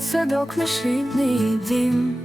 садок наш дім,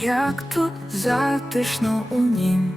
як тут затишно у нім,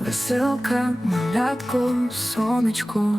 веселка, малятко, сонечко,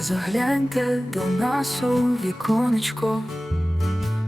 загляньте до нас у віконечко,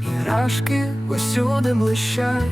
іграшки усюди блищать,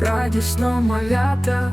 радісно малята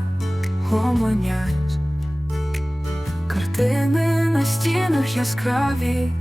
гомонять. Картини на стінах яскраві,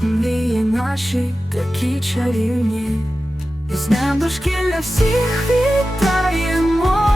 мрії наші такі чарівні, з днем дошкілля всіх вітаємо,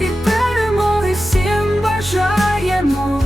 і перемоги всім бажаємо.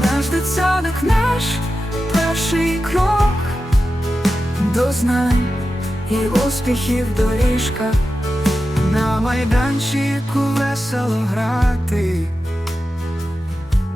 Наш дитсадок, наш перший крок. До знань і успіхів доріжка, на майданчику весело грати.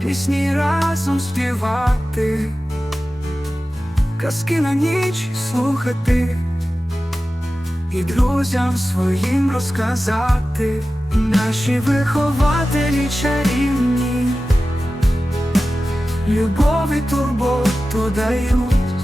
Пісні разом співати, казки на ніч слухати і друзям своїм розказати, наші вихователі чарівні, любов і турботу дають,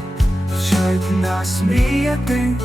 вчать нас мріяти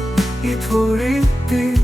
і творити,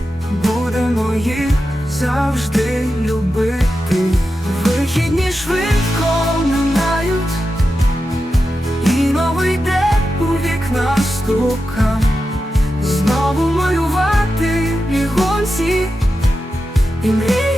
вігонці, і мрії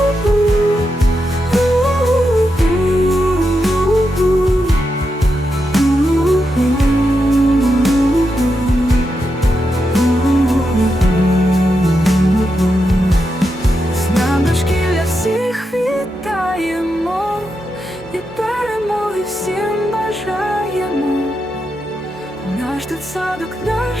Наш дитсадок, наш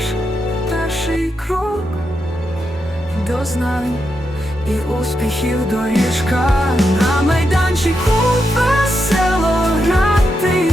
перший крок до знань і успіхів доріжка на майданчику весело грати,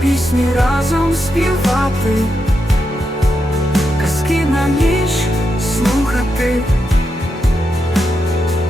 пісні разом співати, казки на ніч слухати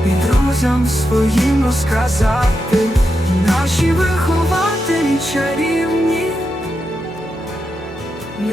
і друзям своїм розказати, наші вихователі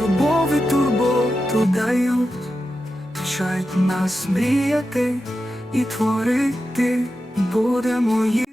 любов і турботу дають, вчать нас мріяти і творити, будемо їх.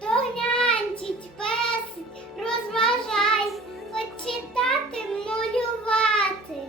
То нянчить, песить, розважай, почитати, малювати,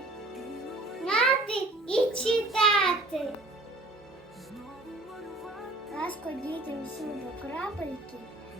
мати і читати. Казко дітям всім крапельки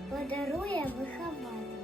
подарує вихователь.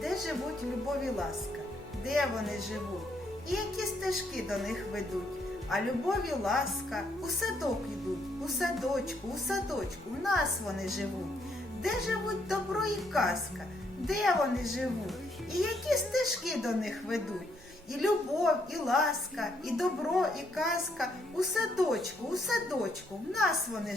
Де живуть любов і ласка? Де вони живуть? І які стежки до них ведуть? А любов і ласка у садок йдуть, у садочку, у садочку, в нас вони живуть. Де живуть добро і казка? Де вони живуть? І які стежки до них ведуть? І любов, і ласка, і добро, і казка у садочку, у садочку, в нас вони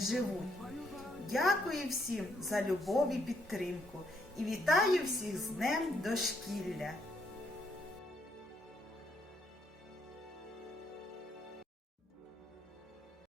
живуть. Дякую всім за любов і підтримку і вітаю всіх з Днем дошкілля.